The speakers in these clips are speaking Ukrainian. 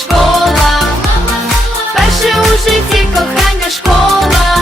школа, перше у житті кохання школа,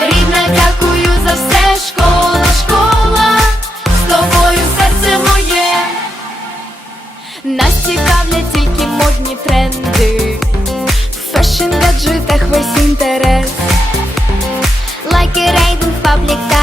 рідна, дякую за все, школа, школа, з тобою серце моє, нас цікавлять тільки модні тренди, в фешн гаджетах весь інтерес, лайки, рейдинг, пабліка.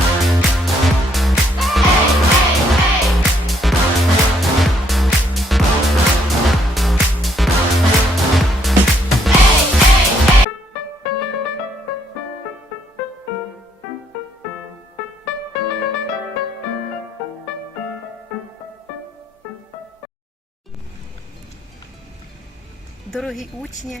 Дорогі учні,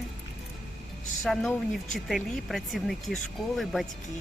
шановні вчителі, працівники школи, батьки,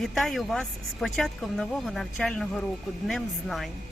вітаю вас з початком нового навчального року, Днем Знань.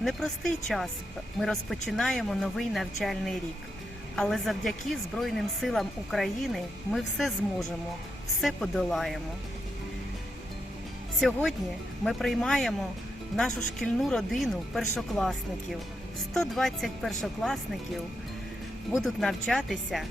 Непростий час ми розпочинаємо новий навчальний рік, але завдяки Збройним силам України ми все зможемо, все подолаємо. Сьогодні ми приймаємо нашу шкільну родину першокласників. 120 першокласників будуть навчатися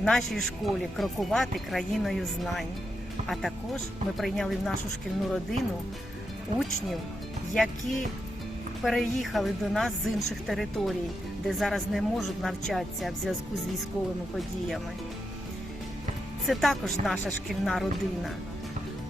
в нашій школі, крокувати країною знань. А також ми прийняли в нашу шкільну родину учнів, які переїхали до нас з інших територій, де зараз не можуть навчатися в зв'язку з військовими подіями. Це також наша шкільна родина.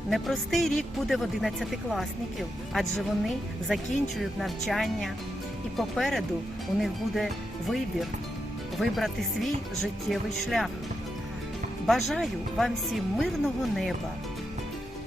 Непростий рік буде в 11-класників, адже вони закінчують навчання, і попереду у них буде вибір вибрати свій життєвий шлях. Бажаю вам всім мирного неба,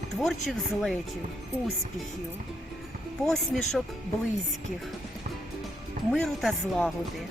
творчих злетів, успіхів, посмішок близьких, миру та злагоди.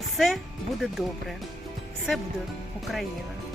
Все буде добре, все буде Україна.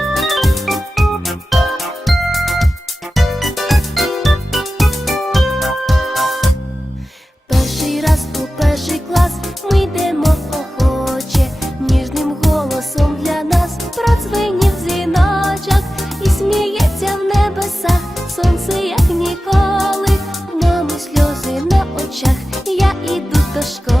Очах, я іду до школи.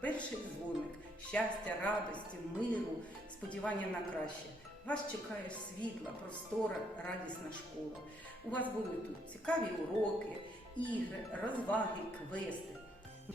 Перший дзвоник щастя, радості, миру, сподівання на краще. Вас чекає світла, простора, радісна школа. У вас будуть тут цікаві уроки, ігри, розваги, квести.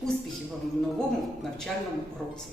Успіхів вам в новому навчальному році!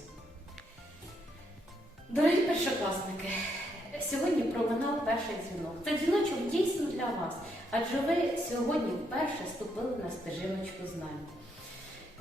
Дорогі першокласники, сьогодні пролунав перший дзвінок. Це дзвіночок дійсно для вас, адже ви сьогодні вперше ступили на стежиночку знань.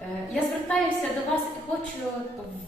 Е, Я звертаюся до вас і хочу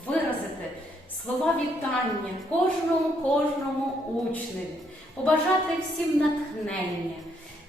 виразити слова вітання кожному кожному учневі, побажати всім натхнення,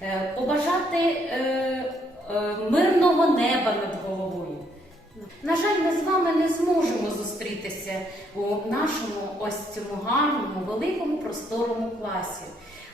е, побажати е, мирного неба над головою. На жаль, ми з вами не зможемо зустрітися у нашому ось цьому гарному, великому, просторому класі.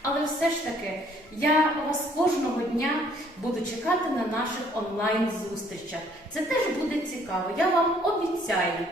Але все ж таки, я вас кожного дня буду чекати на наших онлайн-зустрічах. Це теж буде цікаво, я вам обіцяю.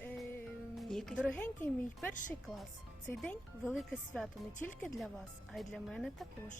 Ем, Дорогенький мій перший клас. Цей день велике свято не тільки для вас, а й для мене також.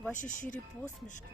Ваші щирі посмішки,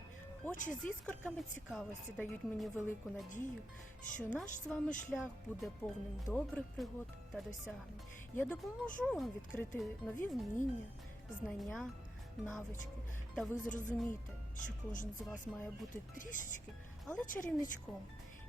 Очі з іскорками цікавості дають мені велику надію, що наш з вами шлях буде повним добрих пригод та досягнень. Я допоможу вам відкрити нові вміння, знання, навички. Та ви зрозумієте, що кожен з вас має бути трішечки, але чарівничком,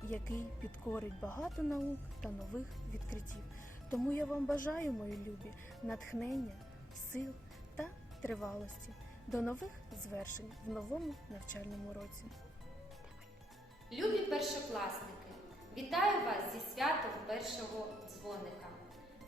який підкорить багато наук та нових відкриттів. Тому я вам бажаю, мої любі, натхнення, сил та тривалості. До нових звершень в новому навчальному році. Любі першокласники, вітаю вас зі святом першого дзвоника.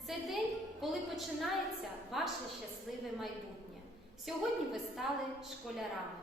Це день, коли починається ваше щасливе майбутнє. Сьогодні ви стали школярами.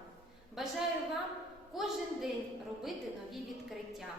Бажаю вам кожен день робити нові відкриття,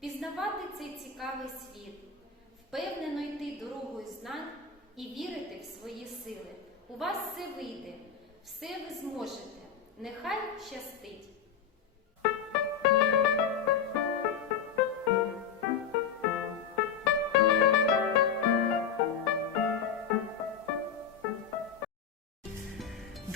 пізнавати цей цікавий світ, впевнено йти дорогою знань і вірити в свої сили. У вас все вийде, все ви зможете. Нехай щастить!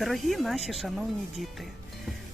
Дорогі наші шановні діти,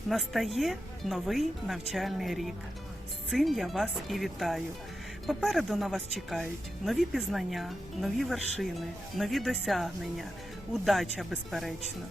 настає новий навчальний рік. З цим я вас і вітаю. Попереду на вас чекають нові пізнання, нові вершини, нові досягнення, удача, безперечно.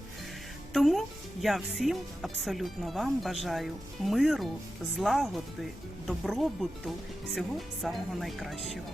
Тому я всім абсолютно вам бажаю миру, злагоди, добробуту, всього самого найкращого.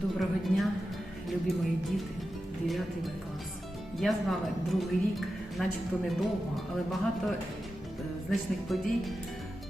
Доброго дня, любі мої діти, 9 клас. Я з вами другий рік, начебто недовго, але багато е, значних подій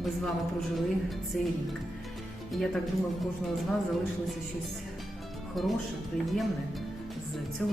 ми з вами прожили цей рік. І я так думаю, в кожного з вас залишилося щось хороше, приємне з цього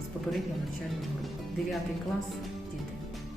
з попереднього навчального року. 9 клас, діти,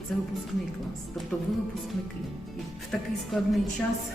це випускний клас, тобто ви випускники. І в такий складний час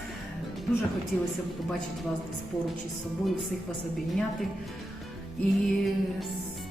дуже хотілося б побачити вас десь поруч із собою, всіх вас обійняти і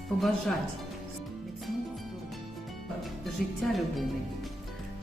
побажати. Життя людини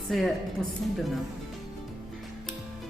це посудина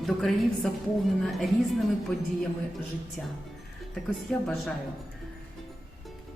до країв заповнена різними подіями життя. Так ось я бажаю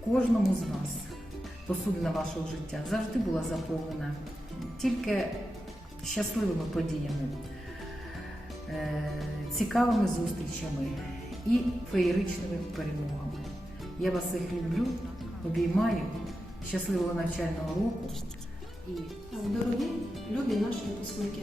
кожному з вас посудина вашого життя завжди була заповнена тільки щасливими подіями, е, цікавими зустрічами і феєричними перемогами. Я вас всіх люблю, обіймаю, щасливого навчального року і Дорогі любі наші випускники,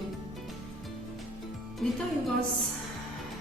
вітаю вас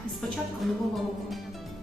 з початком нового року,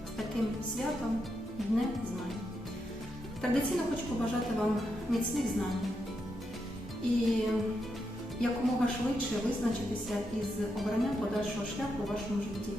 з таким святом Днем знань. Традиційно хочу побажати вам міцних знань і якомога швидше визначитися із обранням подальшого шляху у вашому житті.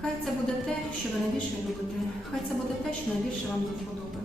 Хай це буде те, що ви найбільше любите, хай це буде те, що найбільше вам до вподоби.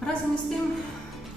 Разом із тим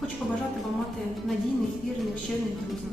Хочу побажати вам мати надійних, вірних, щирих друзів.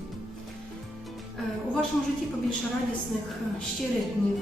Е, У вашому житті побільше радісних, е, щирих днів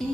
і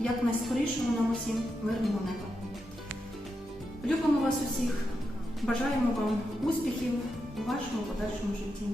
як найскорішого нам усім мирного неба. Любимо вас усіх, бажаємо вам успіхів у вашому подальшому житті.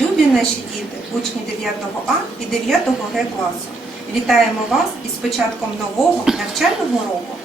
Любі наші діти, учні 9 А і 9 Г класу. Вітаємо вас із початком нового навчального року.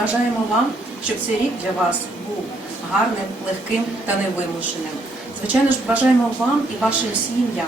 Бажаємо вам, щоб цей рік для вас був гарним, легким та невимушеним. Звичайно ж, бажаємо вам і вашим сім'ям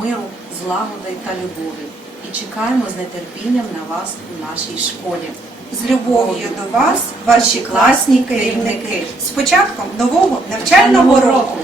миру, злагоди та любові. І чекаємо з нетерпінням на вас у нашій школі. З любов'ю до вас, ваші класні керівники. З початком нового навчального року.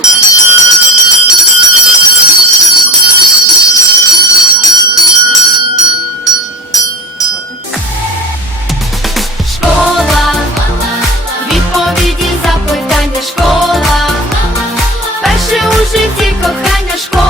У житті кохання школа,